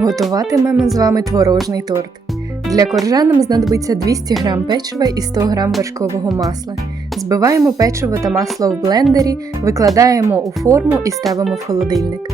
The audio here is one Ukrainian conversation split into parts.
Готуватимемо з вами творожний торт. Для коржа нам знадобиться 200 г печива і 100 г вершкового масла. Збиваємо печиво та масло в блендері, викладаємо у форму і ставимо в холодильник.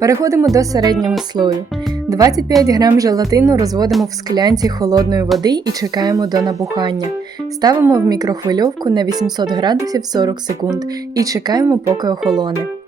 Переходимо до середнього слою. 25 г желатину розводимо в склянці холодної води і чекаємо до набухання. Ставимо в мікрохвильовку на 800 градусів 40 секунд і чекаємо, поки охолоне.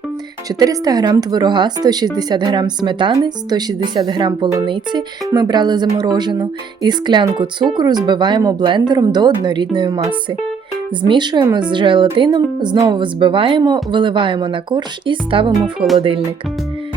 400 г творога, 160 г сметани, 160 г полуниці ми брали заморожену, і склянку цукру збиваємо блендером до однорідної маси. Змішуємо з желатином, знову збиваємо, виливаємо на корж і ставимо в холодильник.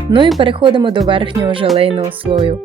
Ну і переходимо до верхнього желейного слою.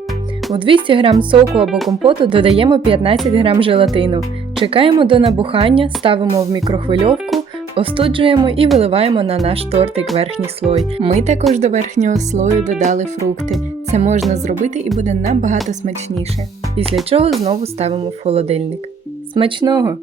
У 200 г соку або компоту додаємо 15 г желатину. Чекаємо до набухання, ставимо в мікрохвильовку, остуджуємо і виливаємо на наш тортик верхній слой. Ми також до верхнього слою додали фрукти. Це можна зробити і буде набагато смачніше. Після чого знову ставимо в холодильник. Смачного!